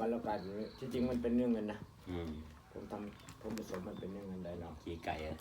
กันแล้วกลายเป็นที่จริงมันเป็นเนื้อเงินนะอืมผมทำผมผสมมันเป็นเนื้อเงินได้แล้วขี้ไก่อะ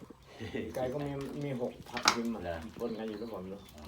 ไก่ก็มีมีหกพักพิมพ์เหรออะปนกันอยู่แล้วผมรู้อ๋อ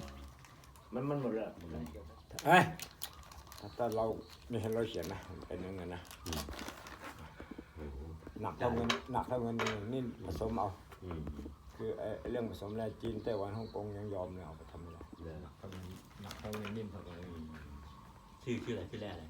มันมันหมดเลยเอ้ยถ้าถ้าเราไม่เห็นเราเขียนนะมันเป็นเนื้อเงินนะอืมโอ้โหหนักเท่าเงินหนักเท่าเงินนี่นี่ผสมเอา อืมคือไอ้เรื่องผสมแร่จีนไต้หวันฮ่องกงยังยอมเลยเอาไปทำไม่ได้เหลือหนักเท่าเงินหนักเท่าเงินนิ่มเท่าเงินอืมชื่อชื่ออะไรชื่อแรกอะไร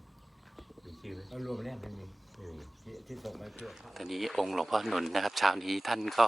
มีชื่อไหมแล้วรวมแร่มันมีอืมที่ที่ส่งไปเพื่อตอนนี้องค์หลวงพ่อหนุนนะครับเช้านี้ท่านก็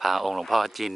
พาองค์หลวงพ่อจิน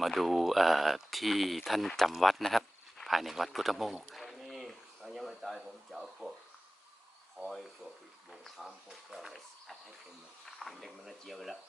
มาดูเอ่อที่ท่านจำวัดนะครับ ภายในวัดพุทธโมกข์วันนี้ตอนยังไม่ตายผมจะเอาพวกคอยพวกบงคามพวกแก้วอะไรอัดให้เต็มเลยเด็กมันละเจียวไปแล้ว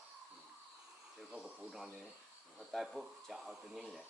เดี๋ยวพวกกับปูนอนอยู่นี่พอตายปุ๊บจะเอาตัวนี้แหละ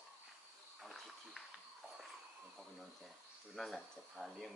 เอาที่ที่ผมก็ไปนอนแจตัวนั่นแหละจะพาเลี้ยง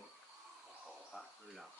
ขอพระรุ่นหลัง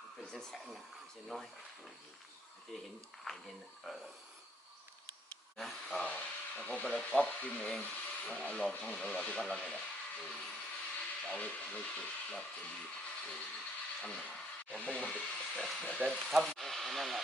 มันเป็นแสนๆนะไม่ใช่น้อยมันจะเห็นเห็นเห็นนะนะแล้วผมก็เลยก๊อปพิมพ์เองแล้วเอาหลอดช่องหลอดที่วัดเราเนี่ยแหละจะเอาไว้ไว้จุดยอดเจดีย์ทำหนาผมไม่แต่ทำอันนั้นแหละ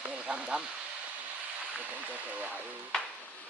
เนี่ยทำทำแล้วผมจะถวาย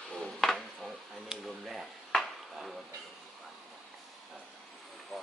โอ้ของของอันนี้รวมแรกรวมไปรวมกันแล้วก็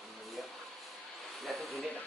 มันมีเยอะและทุกชนิดอะ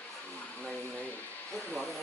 ในในทุกหนองใน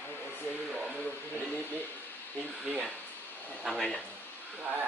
ในเอเชียยุโรปไม่รู้ที่ อัน นี่ นี้นี่นี่นี่ไงทำ ไงเนี่ย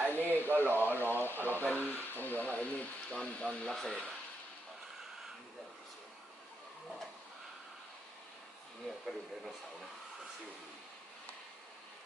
อันนี้ก็หล่อหล่อเราเป็นทองเหลืองอะไอ้นี่ตอนตอนรับเสด็จอะเนี่ยกระดูกไดโนเสาร์นะซิ่ว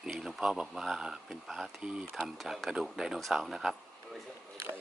นี่หลวงพ่อบอกว่าเป็นพระที่ทำจากกระดูกไดโนเสาร์นะครับไม่ใช่ไม่ใช่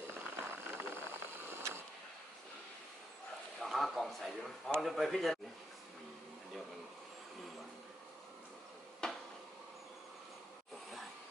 เราหากล่องใส่ด้วยอ๋อเดี๋ยวไปพิจารณาอันเดียวกันดีกว่า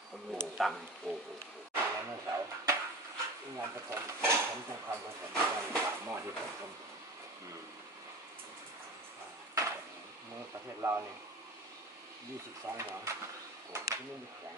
จบ ได้ผมมีตังค์โอ้โหไดโนเสาร์งานผสมผมทำความผสมกันสามหม้อที่ผมทำอืมเมื่อประเทศเราเนี่ยยี่สิบสองหลังโอ้โหที่นี่มันแข็ง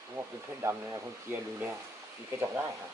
เพราะว่าเป็นเพชรดำเนี่ยคนเกียร์ดูเนี่ยมีกระจกได้ครับ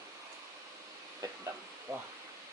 เป็นดก็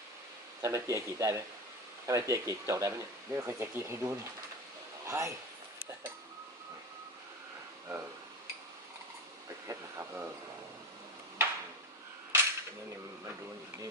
ำถ้าไม่เจียกรีดได้ไหมถ้าไม่เจียกรีดจบได้ไหมเนี่ยเดี๋ยวเขาจะกรีดให้ดูเนี่ยใช่เออเป็ นะครับเออนี่นี่มันดูนี่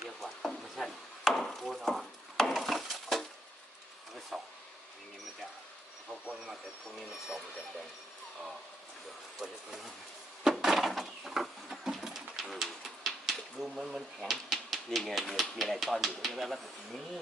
เยอะกว่าไม่ใช่โคนอ่อนไม่สองนี่นี่มันจะเขาโคนมาแต่พวกนี้มันสองมันจะแดงอ๋อเดี๋ยวเปิดให้ดูนะอืมดูมันมันแข็งนี่ไงมีมีอะไรซ่อนอยู่ใช่ไหมว่านี่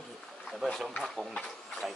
แต่ผสมผ้าคงใส่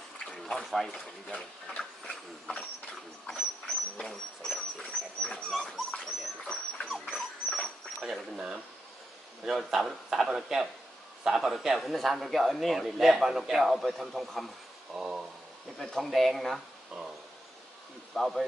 ท่อนไฟใส่เยอะเลย อืมเราใส่เศษแข็งทั้งหมดเราใส่แดดเขาจะเป็นน้ำเขาจะสามสามปลาแก้ว สามปลาแก้วอันนี้สารนกแก้วอันนี้อ๋อนี่เรียบแร่ปลานกแก้วเอาไปทำทองคอ๋อำนี่เป็นทองแดงนะอ๋อเอาไป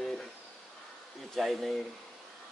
วิจัยใน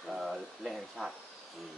เอ่อแร่แห่งชาติอืม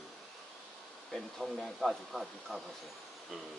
เป็นทองแดง 99.9เปอร์เซ็นต์อืม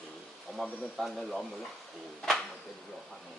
อืมออกมาเป็นตันๆแล้วหลอมหมดแล้วอืมมันเป็นหลอมพันธุ์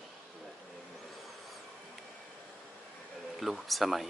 รูปสมัย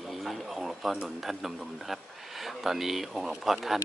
องค์หลวงพ่อหนุนท่านหนุ่มๆนะครับ ตอนนี้องค์หลวงพ่อท่าน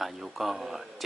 อายุก็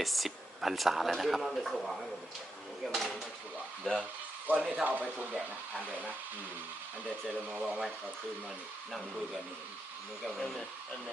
70พรรษาแล้วนะครับมันสว่างให้หมดเลยแก้วมันไม่สว่างเด้อก็นี่ถ้าเอาไปทุงแดดนะทานแดดนะอืมอันเดยวเสร็จแล้วมาวางไว้ก็คืนมานี่นั่งคุยกันนี่มันก็มันั่นนไงนั่นไง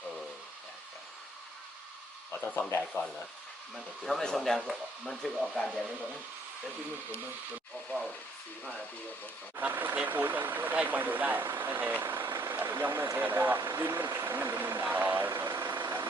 เอออ๋อต้องส่องแดดก่อนเหรอมันถ้าไม่สมแดงก็มันถึงออกการแดดมันก็นั้นแต่ที่นี่ผมมันมันออกก็ สี่ห้านาทีก็ผมสองครับเทปูนยังไม่ให้มาดูได้ไม่เทยังไม่เทแต่ว่าดินมันแข็งมันเป็นดินดาอ๋อ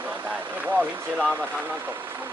นอนได้แล้วพอเอาหินศิลามาทำน้ำตกมัน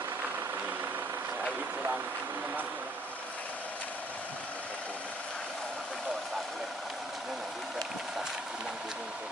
ไอ้หินศิลามันน้ำเนี่ยเป็นประวัติศาสตร์เลยนั่นแหละหินแบบตัดหินนั่งที่นี่เป็น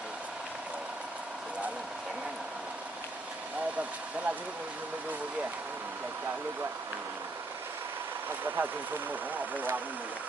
ศิลาเนี่ยแข็งนั่นแล้วแต่เวลาที่มันมันดูเมื่อกี้อยากจะเรียกว่าถ้าถ้าชุมชนมือของเอาไปวางไม่หมดเลย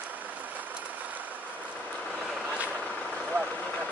เพราะว่าที่นี่มัน เ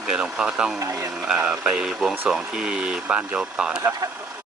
ดี๋ ยวหลวงพ่อต้องออไปบวงสรวงที่บ้านโยมต่อนะครับ